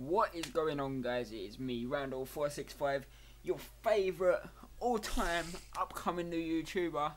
What is going on guys? It is me, Randall465, your favourite all-time upcoming new YouTuber.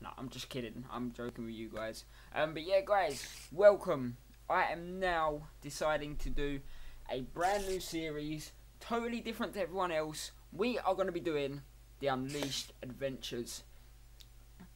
No, I'm just kidding. I'm joking with you guys. Um, but yeah guys, welcome. I am now deciding to do a brand new series, totally different to everyone else. We are going to be doing the Unleashed Adventures.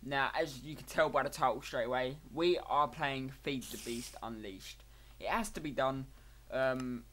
Now, as you can tell by the title straight away, we are playing Feed the Beast Unleashed. It has to be done. Um,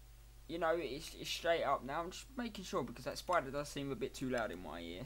you know, it's, it's straight up now. I'm just making sure because that spider does seem a bit too loud in my ear.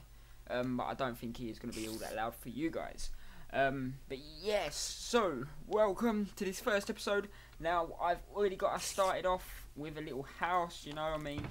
Um, but I don't think he is going to be all that loud for you guys. Um, but yes, so welcome to this first episode. Now I've already got us started off with a little house. You know, I mean,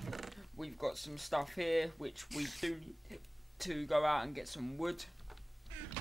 we've got some stuff here which we do need to go out and get some wood.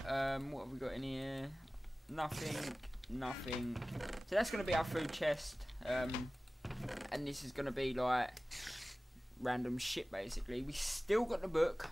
Um, what have we got in here? Nothing, nothing. So that's going to be our food chest. Um, and this is to be like random shit basically. We still got the book.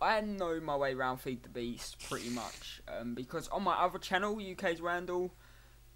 I know my way around Feed the Beast pretty much um, because on my other channel, UKzRANDALL,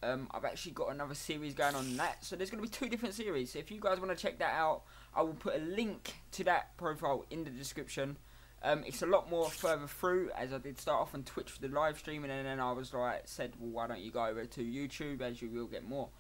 um, I've actually got another series going on that. So there's going to be two different series. So if you guys want to check that out, I will put a link to that profile in the description. Um, it's a lot more further through as I did start off on Twitch for the live stream and then I was like said well why don't you go over to YouTube as you will get more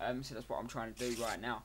um, so that's what I'm trying to do right now.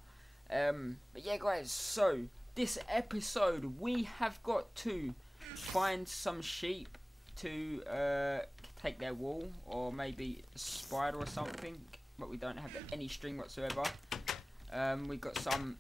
Um, but yeah guys so this episode we have got to find some sheep to uh, take their wool or maybe a spider or something but we don't have any string whatsoever. Um, we've got some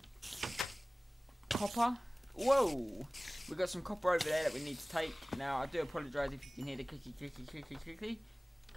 copper. Whoa! We've got some copper over there that we need to take. Now I do apologise if you can hear the clicky clicky clicky clicky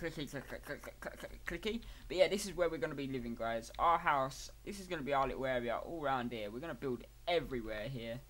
clicky clicky clicky but yeah this is where we're going to be living guys our house this is going to be our little area all around here we're going to build everywhere here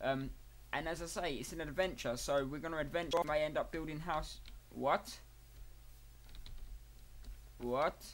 um, and as I say, it's an adventure, so we're going to adventure. May end up building house. What? What?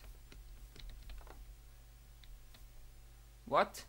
What?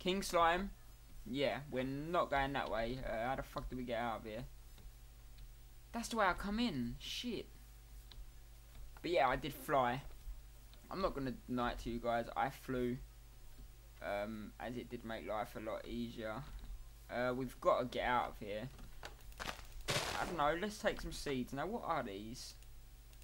King Slime? Yeah, we're not going that way. Uh, how the fuck do we get out of here? That's the way I come in. Shit. But yeah, I did fly. I'm not going to deny it to you guys. I flew. Um, as it did make life a lot easier. Uh, we've got to get out of here. I don't know, let's take some seeds. Now, what are these?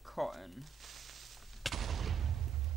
Cotton.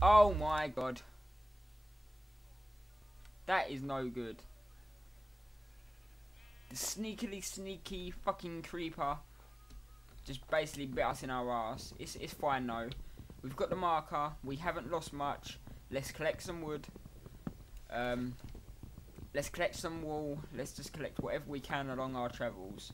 Oh my god. That is no good. The sneakily sneaky fucking creeper just basically bit us in our ass. It's, it's fine though. We've got the marker. We haven't lost much. Let's collect some wood. Um, Let's collect some wool. Let's just collect whatever we can along our travels.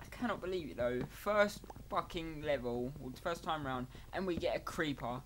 I cannot believe it though. First fucking level, or first time round, and we get a creeper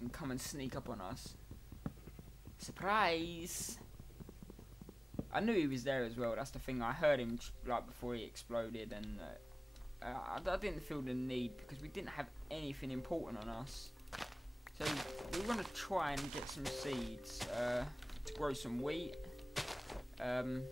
and come and sneak up on us. Surprise! I knew he was there as well. That's the thing. I heard him like before he exploded, and uh, I, I didn't feel the need because we didn't have anything important on us. So we want to try and get some seeds uh, to grow some wheat. Um,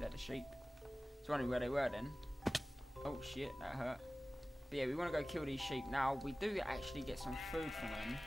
that the sheep? It's wondering where they were then. Oh shit, that hurt. But yeah, we want to go kill these sheep. Now, we do actually get some food from them.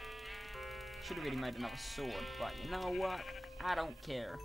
Should have really made another sword, but you know what? I don't care.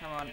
Come on.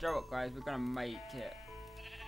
Joe, guys, we're gonna make it.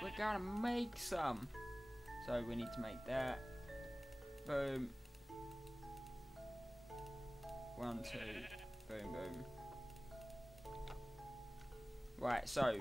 We're gonna make some. So we need to make that. Boom. One, two. Boom, boom. Right, so.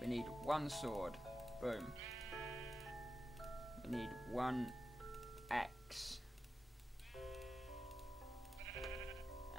We need one sword. Boom. We need one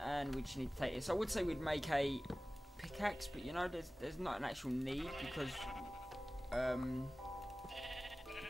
And we just need to take this. I would say we'd make a pickaxe, but you know, there's there's not an actual need because um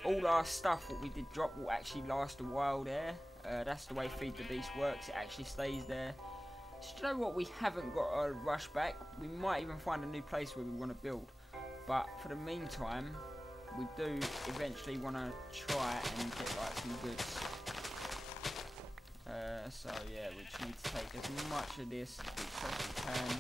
all our stuff, what we did drop, will actually last a while there. Uh, that's the way Feed the Beast works. It actually stays there. So you know what? We haven't got a rush back. We might even find a new place where we want to build. But for the meantime, we do eventually want to try and get like some goods. Uh, so yeah, we just need to take as much of this as we can.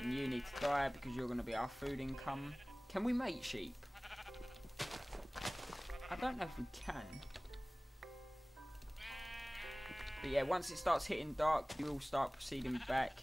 And you need to die because you're going to be our food income. Can we make sheep? I don't know if we can. But yeah, once it starts hitting dark, you will start proceeding back.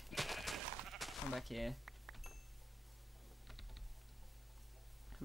Come back here.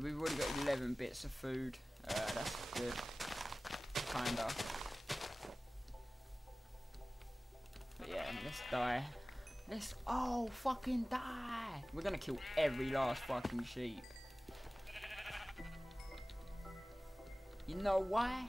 We've already got 11 bits of food. Uh, that's good. Kinda. Let's die. Let's oh fucking die. We're gonna kill every last fucking sheep. You know why?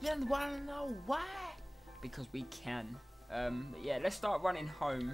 You wanna know why? Because we can. Um, yeah, let's start running home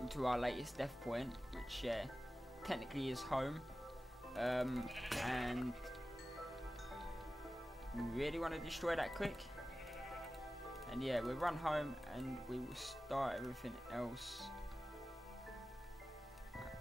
into our latest death point, which yeah, technically is home. Um, and we really want to destroy that quick. And yeah, we'll run home and we will start everything else.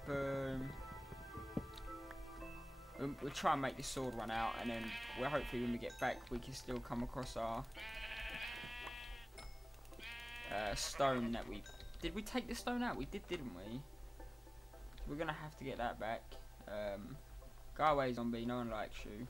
Boom. We'll, we'll, try and make this sword run out and then we'll hopefully when we get back we can still come across our uh, stone that we... Did we take the stone out? We did, didn't we? We're going to have to get that back. Um, go away, zombie. No one likes you.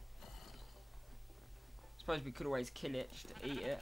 Suppose we could always kill it just to eat it.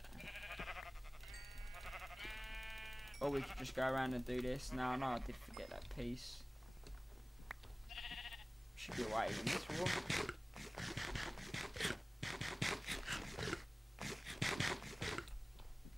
Or we could just go around and do this. No, no, I did forget that piece. Should be alright in this war.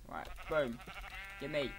Right, boom. Give me.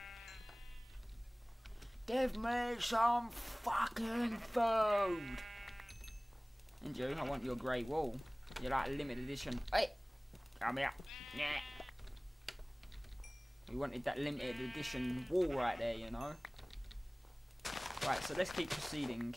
Give me some fucking food! And you, I want your grey wall. You're like limited edition. Hey! Come here. Yeah. We wanted that limited edition wall right there, you know. Right, so let's keep proceeding.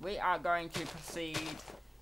We are going to proceed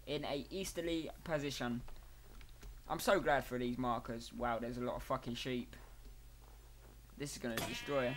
in a easterly position. I'm so glad for these markers. Wow, there's a lot of fucking sheep. This is going to destroy.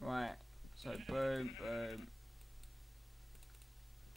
Right, so boom, boom.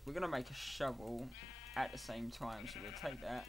We're going to make a shovel at the same time, so we'll take that.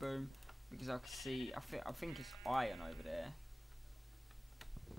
Boom because I can see. I think I think it's iron over there.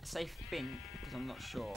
I say think because I'm not sure.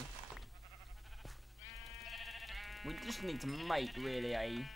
We just need to make really a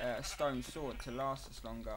uh, stone sword to last us longer.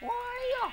Why?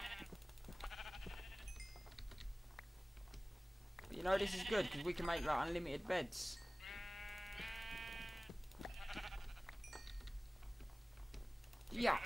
You know this is good because we can make like unlimited beds. Yeah.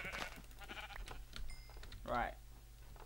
Right.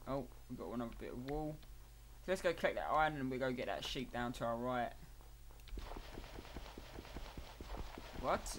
Oh, another bit of wool. So let's go collect that iron and we go get that sheep down to our right. What?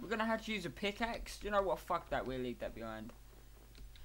We're gonna have to use a pickaxe? You know what? Fuck that, we'll leave that behind.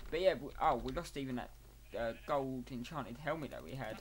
But yeah, we, oh, we lost even that uh, gold enchanted helmet that we had.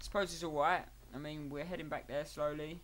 Suppose it's alright. I mean, we're heading back there slowly.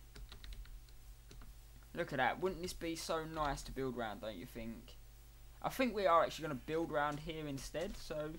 Look at that. Wouldn't this be so nice to build around, don't you think? I think we are actually going to build around here instead. So,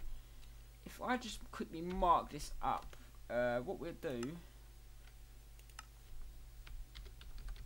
if I just quickly mark this up, uh, what we'll do...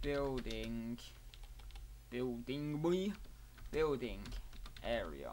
Building... Building... Building area.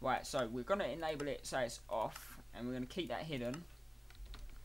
Right, so we're going to enable it so it's off. And we're going to keep that hidden.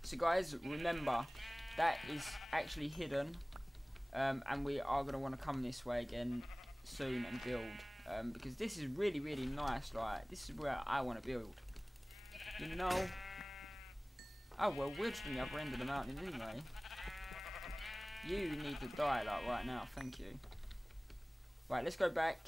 So guys, remember, that is actually hidden um, and we are going to want to come this way again soon and build. Um, because this is really, really nice. Like, this is where I want to build. You know? Oh, well, we're just on the other end of the mountain anyway. You need to die, like, right now. Thank you. Right, let's go back.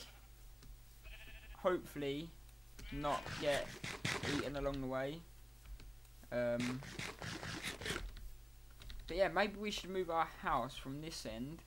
Hopefully, not get eaten along the way. Um, but yeah, maybe we should move our house from this end.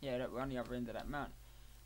Yeah, that we're on the other end of that mountain.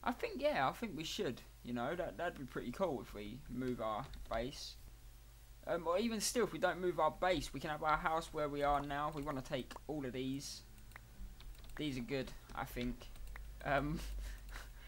I think, yeah, I think we should. You know, that, that'd be pretty cool if we move our base. Um, or even still, if we don't move our base, we can have our house where we are now. We want to take all of these. These are good, I think. Um,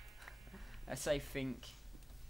I say think.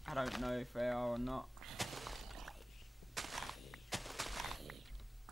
I don't know if they are or not.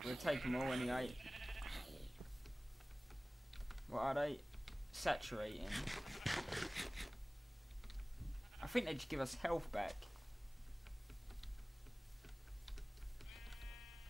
We'll take them all anyway. What are they? Saturating. I think they just give us health back.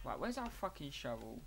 Right, where's our fucking shovel?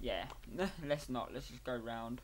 Yeah, let's not. Let's just go round.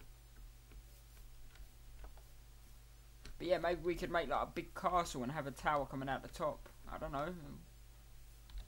But yeah, maybe we could make like a big castle and have a tower coming out the top. I don't know.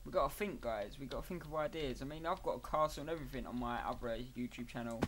We gotta think, guys. We gotta think of ideas. I mean, I've got a castle and everything on my other YouTube channel,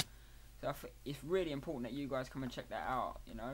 so it's really important that you guys come and check that out. You know,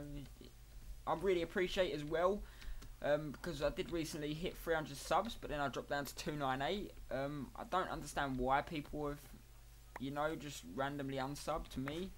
I really appreciate as well um, because I did recently hit 300 subs, but then I dropped down to 298. Um, I don't understand why people have, you know, just randomly unsubbed to me.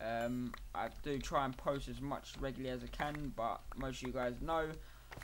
Um, I do try and post as much regularly as I can, but most of you guys know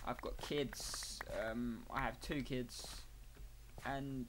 I've got kids. Um, I have two kids, and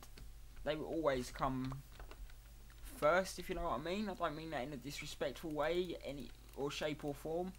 they will always come first, if you know what I mean. I don't mean that in a disrespectful way, any or shape or form.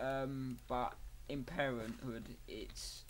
Um, but in parenthood, it's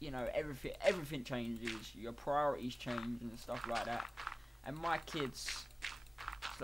you know everything. Everything changes. Your priorities change and stuff like that. And my kids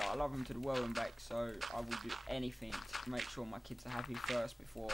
I love them to the world and back, so I will do anything to make sure my kids are happy first before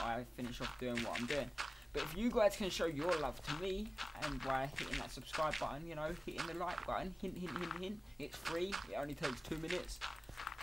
I finish off doing what I'm doing. But if you guys can show your love to me, and by hitting that subscribe button, you know, hitting the like button, hint, hint, hint, hint, it's free, it only takes two minutes.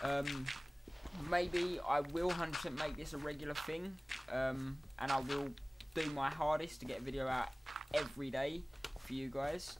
Um, maybe I will 100% make this a regular thing, um, and I will do my hardest to get a video out every day for you guys.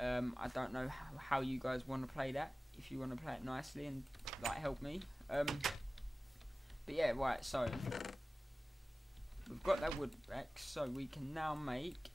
Um, I don't know how, you guys want to play that if you want to play it nicely and like help me. Um, but yeah, right. So we've got that wood back, so we can now make.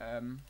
Um,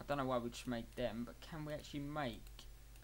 I don't know why we just make them, but can we actually make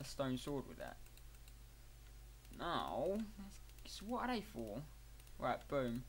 a stone sword with that? No. So what are they for? Right, boom.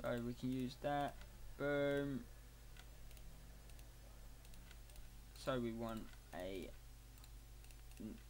So we can use that. Boom. So we want a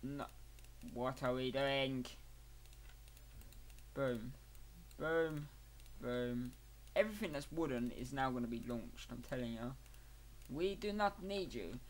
no. What are we doing? Boom. Boom. Boom. Everything that's wooden is now going to be launched, I'm telling you. We do not need you.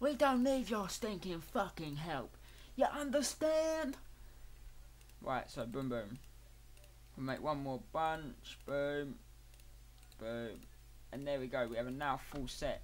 We don't need your stinking fucking help. You understand? Right, so boom boom. We'll make one more bunch. Boom. Boom. And there we go. We have a now full set.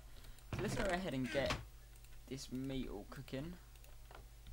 So let's go ahead and get this meat all cooking.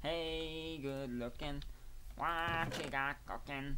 Hey, good looking. What you got cooking?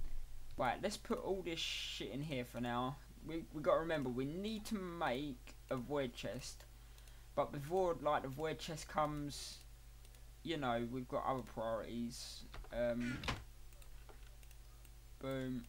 Right, let's put all this shit in here for now. We we got to remember we need to make a void chest, but before like the void chest comes, you know we've got other priorities. Um, boom.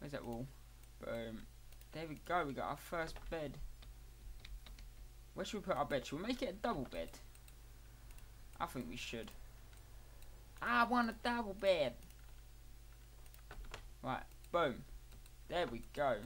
Where's that wall? Boom. There we go. We got our first bed. Where should we put our bed? Should we make it a double bed? I think we should. I want a double bed. Right, boom. There we go.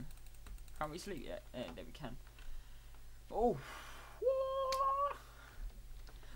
Can't we sleep yet? Yeah, there we can. Oh.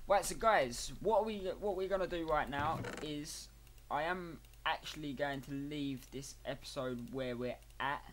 Right, so guys, what we what we're gonna do right now is I am actually going to leave this episode where we're at.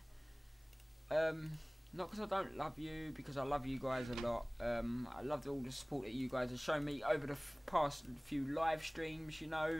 Um, not because I don't love you, because I love you guys a lot. Um, I love all the support that you guys have shown me over the past few live streams, you know,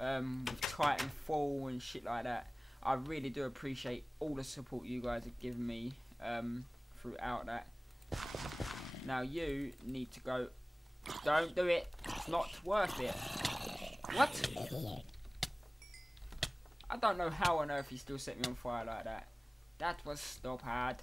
um, with Titanfall and shit like that. I really do appreciate all the support you guys have given me um, throughout that. Now you need to go. Don't do it. It's not worth it. What? I don't know how on earth he still set me on fire like that. That was stop hard.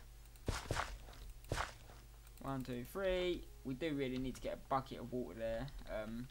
One, two, three. We do really need to get a bucket of water there. Um,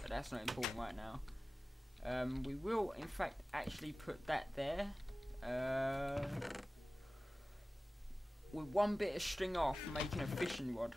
but that's not important right now. Um, we will, in fact, actually put that there. Uh, with one bit of string off, making a fishing rod.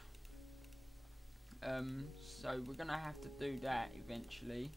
Um, so we're going to have to do that eventually.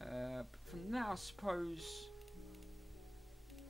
Uh, for now, I suppose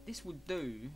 this would do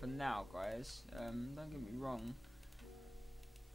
for now, guys. Um, don't get me wrong.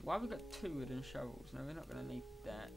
Why have we got two wooden shovels? No, we're not going to need that.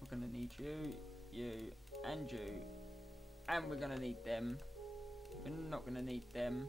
We're going to need you, you, and you. And we're going to need them. We're not going to need them.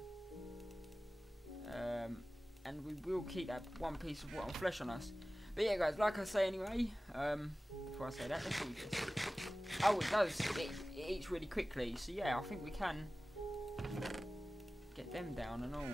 Um, and we will keep that one piece of rotten flesh on us. But yeah, guys, like I say anyway, um, before I say that, let's eat this. Oh, it does. It, it eats really quickly. So yeah, I think we can get them down and all.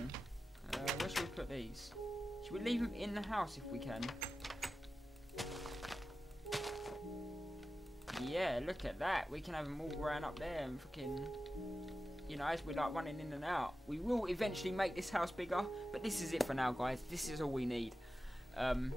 Uh, where should we put these? Should we leave them in the house if we can? Yeah, look at that. We can have them all around up there and fucking, you know, as we're like running in and out. We will eventually make this house bigger, but this is it for now, guys. This is all we need. Um,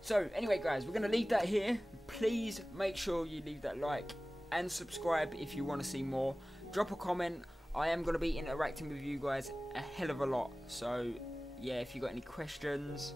so, anyway, guys, we're going to leave that here. Please make sure you leave that like and subscribe if you want to see more. Drop a comment. I am going to be interacting with you guys a hell of a lot. So, yeah, if you got any questions,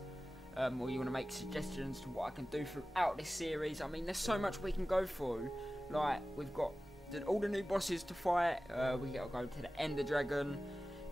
um, or you want to make suggestions to what I can do throughout this series. I mean, there's so much we can go through. Like, we've got the, all the new bosses to fight. Uh, we got to go to the Ender Dragon.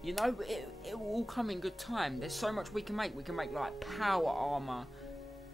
You know, it, it will all come in good time. There's so much we can make. We can make, like, power armor.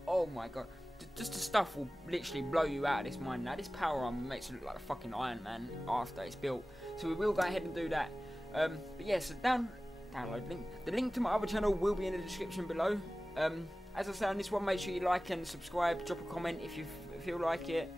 Oh, my God. just the stuff will literally blow you out of this mind. Now, this power armor makes it look like a fucking Iron Man after it's built. So we will go ahead and do that. Um, but yeah, so down, download link. The link to my other channel will be in the description below. Um, as I say on this one, make sure you like and subscribe. Drop a comment if you feel like it.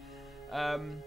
Um,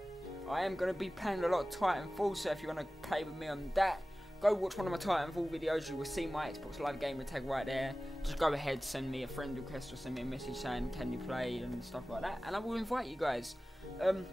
I am going to be playing a lot of Titanfall, so if you want to play with me on that, go watch one of my Titanfall videos. You will see my Xbox Live Gamer tag right there. Just go ahead, send me a friend request or send me a message saying, can you play and stuff like that. And I will invite you guys. Um,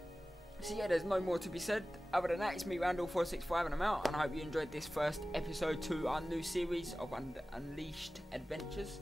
so yeah, there's no more to be said. Other than that, it's me, Randall465, and I'm out. And I hope you enjoyed this first episode to our new series of Un Unleashed Adventures.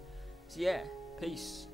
So yeah, Peace.